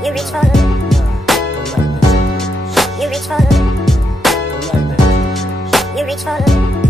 You reach for the, you reach for the, you reach for the.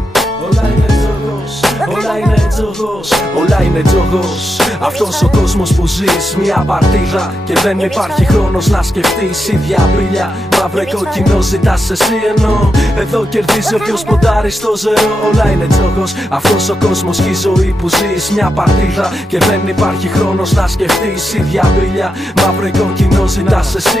Όλα είναι τζογός, όλα είναι τζογός, όλα είναι τζογός. Αυτός ο κόσμος που ζεις μια παρτίδα Και δεν υπάρχει χρόνος να σκεφτείς. Ίδια μπίλια Μαύρε κόκκινο ζητάς εσύ ενώ. Εδώ κερδίζει όποιος ποντάρει στο ζερο Όλα είναι τζογός, αυτός ο κόσμος και η ζωή που ζεις. Μια παρτίδα Και δεν υπάρχει χρόνος να σκεφτείς. Ίδια μπίλια Μαύρε κόκκινο ζητάς εσύ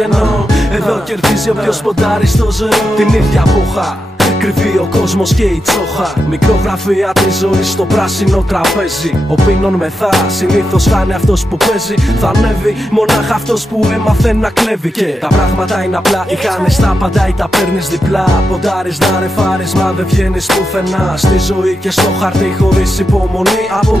ενώ. Εδώ κερδίζει όποιος ποντάρει στο ζερο Την ίδια πουχα Κρυβεί ο κόσμος και η τσόχα. Μικρογραφία της ζωής στο πράσινο τραπέζι. Ο πίνων μεθά, συνήθως χάνει αυτός που παίζει. Θα ανέβει μονάχα αυτός που έμαθε να κλέβει. Και τα πράγματα είναι απλά. Οι χάνε τα πάντα ή τα παίρνεις διπλά. Ποντάρεις να ρεφάρεις, μα δεν βγαίνεις πουθενά. Στη ζωή και στο χαρτί χωρίς υπομονή. Από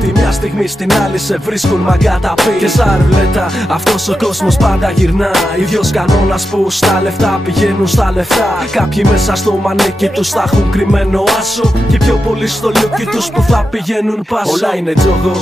τη μια στιγμή στην άλλη σε βρίσκουν μαγκά τα πει. Και σαν ρουλέτα αυτός ο κόσμος πάντα γυρνά. Ίδιος κανόνας που στα λεφτά πηγαίνουν στα λεφτά. Κάποιοι μέσα στο μανίκι τους θα έχουν κρυμμένο άσο Και πιο πολύ στο λιούκι τους που θα πηγαίνουν πάσο. Όλα είναι τζόγο.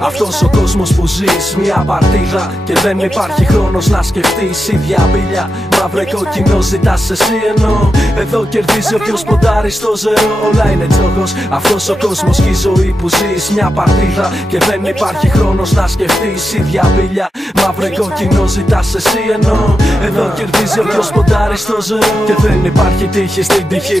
Αυτός ο κόσμος που ζεις μια παρτίδα Και δεν υπάρχει χρόνος να σκεφτείς. Ίδια μπίλια Μαύρε κόκκινο ζητάς εσύ ενώ Εδώ κερδίζει όποιο ποντάρει στο ζερο Όλα είναι τζόγο. Αυτός ο κόσμος και η ζωή που ζεις μια παρτίδα Και δεν υπάρχει χρόνος να σκεφτείς. Ίδια μπίλια Μαύρε κόκκινο ζητάς εσύ ενώ Εδώ κερδίζει όποιο ποντάρει στο ζερο Και δεν υπάρχει τύχη στην τύχη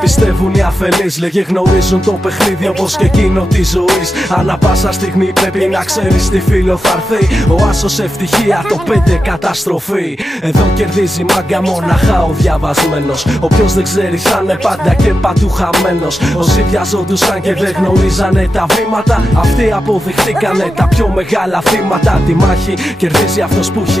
πιστεύουν οι αφελεί. Λέγε γνωρίζουν το παιχνίδι όπως και εκείνο της ζωής. Ανά πάσα στιγμή πρέπει να ξέρεις τι φίλο θα έρθει. Ο άσος ευτυχία, το πέντε καταστροφή. Εδώ κερδίζει μάγκα μόναχα ο διαβασμένος. Όποιος δεν ξέρει θα είναι πάντα και παντού χαμένος. Όσοι βιαζόντουσαν και δεν γνωρίζανε τα βήματα, αυτοί αποδειχτήκανε τα πιο μεγάλα θύματα. Τη μάχη κερδίζει αυτός που έχει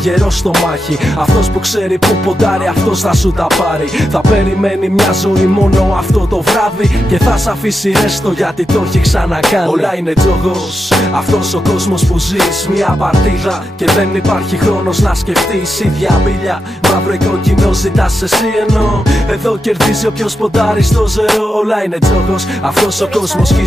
γερό στο μάχη. Αυτός που ξέρει που ποντάρει, αυτός θα σου τα πάρει. Θα περιμένει μια ζωή μόνο αυτό το βράδυ Και θα σ' αφήσει ρέστο γιατί το έχει ξανακάνει. Όλα είναι τζογός Αυτός ο κόσμος που ζεις μια παρτίδα Και δεν υπάρχει χρόνος να σκεφτείς. Ίδια μπίλια Μαύρε κόκκινο ζητάς εσύ ενώ Εδώ κερδίζει όποιος ποντάρει στο ζερο Όλα είναι τζογός Αυτός ο κόσμος και η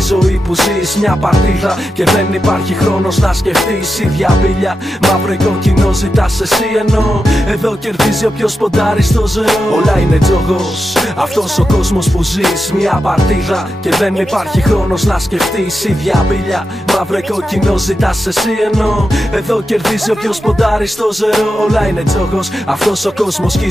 ζωή που ζεις μια παρτίδα Και δεν υπάρχει χρόνος να σκεφτείς. Ίδια μπίλια Μαύρε κόκκινο ζητάς εσύ ενώ Εδώ κερδίζει όποιος ποντάρει στο ζερο Όλα είναι τζογός Αυτός ο κόσμος που ζεις μια παρτίδα. Και δεν υπάρχει χρόνος να σκεφτείς ίδια μπίλια Μαύρε κόκκινο ζητάς εσύ ενώ Εδώ κερδίζει όποιος ποντάρει στο ζερο Όλα είναι τζόγος Αυτός ο κόσμος και η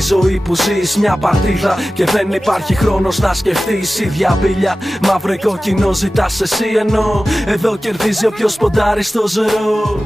ζωή που ζεις. Μια παρτίδα Και δεν υπάρχει χρόνος να σκεφτείς ίδια μπίλια Μαύρε κόκκινο ζητάς εσύ ενώ Εδώ κερδίζει όποιος ποντάρει στο ζερο